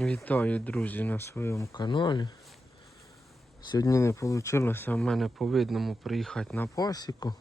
Вітаю, друзі, на своєму каналі. Сьогодні не вийшло в мене по видному приїхати на пасіку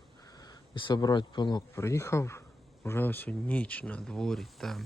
і зібрати пилок. Приїхав вже ось ніч на дворі темно.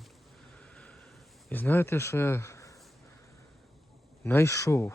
І знаєте, що я знайшов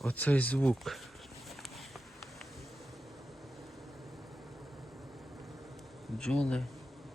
оцей звук. Бджоли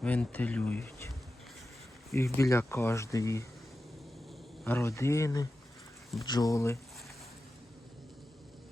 вентилюють. Їх біля кожної родини бджоли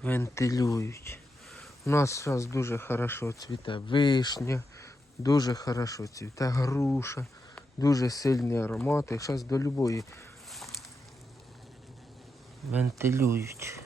вентилюють. У нас зараз дуже хорошо цвіте вишня, дуже хорошо цвіте груша, дуже сильні аромати. Зараз до любої вентилюють.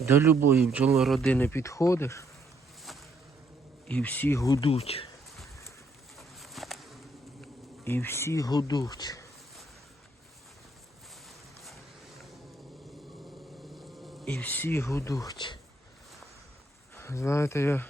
До любої бджолородини підходиш і всі гудуть. І всі гудуть. І всі гудуть. Знаєте, я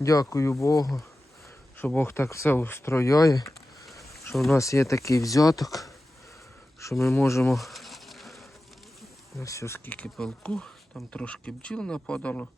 дякую Богу, що Бог так все устрояє, що в нас є такий взяток, що ми можемо. Ось скільки пилку, там трошки бджіл нападало.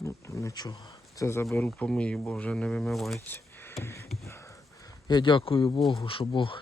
Ну, то нічого. Це заберу помию, бо вже не вимивається. Я дякую Богу, що Бог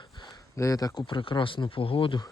дає таку прекрасну погоду,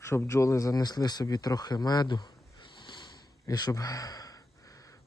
щоб бджоли занесли собі трохи меду. І щоб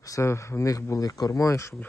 все в них були корма, і щоб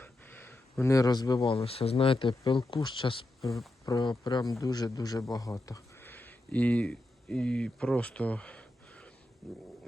вони розвивалися. Знаєте, пилку зараз прям дуже-дуже багато. І, і просто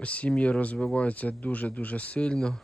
сім'ї розвиваються дуже-дуже сильно.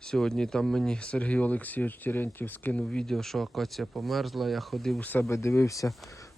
Сьогодні там мені Сергій Олексійович Терентів скинув відео, що акація померзла. Я ходив у себе, дивився,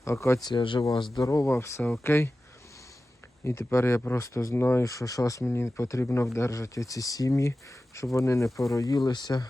акація жива, здорова, все окей. І тепер я просто знаю, що зараз мені потрібно вдержати оці сім'ї, щоб вони не пороїлися.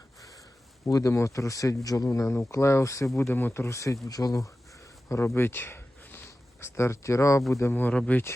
Будемо трусити бджолу на нуклеуси, будемо трусити бджолу, робити стартера, будемо робити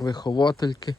виховательки,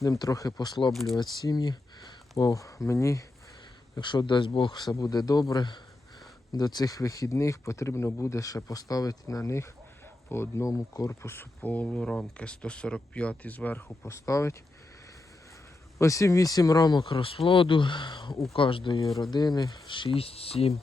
будемо трохи послаблювати сім'ї. Бо мені, якщо дасть Бог все буде добре, до цих вихідних потрібно буде ще поставити на них по одному корпусу полурамки. 145 зверху поставити. По 7-8 рамок розплоду у кожної родини 6-7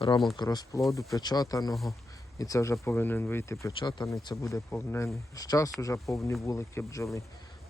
рамок розплоду печатаного. І це вже повинен вийти печатаний, це буде повнений. З часу вже повні вулики бджоли,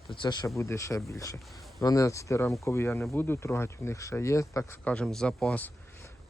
то це ще буде ще більше. 12-рамкові я не буду трогати, в них ще є, так скажемо, запас.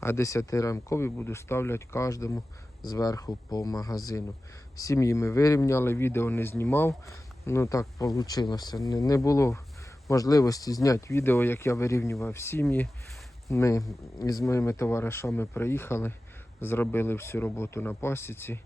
А 10-рамкові буду ставляти кожному зверху по магазину. Сім'ї ми вирівняли, відео не знімав. Ну так вийшло. Не, було можливості зняти відео, як я вирівнював сім'ї. Ми із моїми товаришами приїхали, зробили всю роботу на пасіці.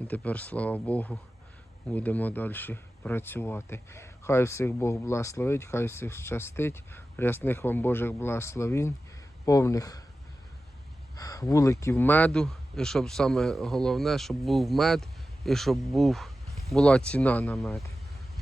І тепер, слава Богу, будемо далі працювати. Хай всіх Бог благословить, хай всіх щастить. Рясних вам Божих благословінь, повних вуликів меду. І щоб саме головне, щоб був мед і щоб був, була ціна на мед.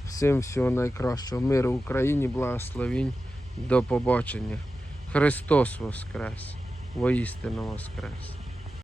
Всім всього найкращого. Миру Україні, благословінь. До побачення. Христос Воскрес! Воістину Воскрес!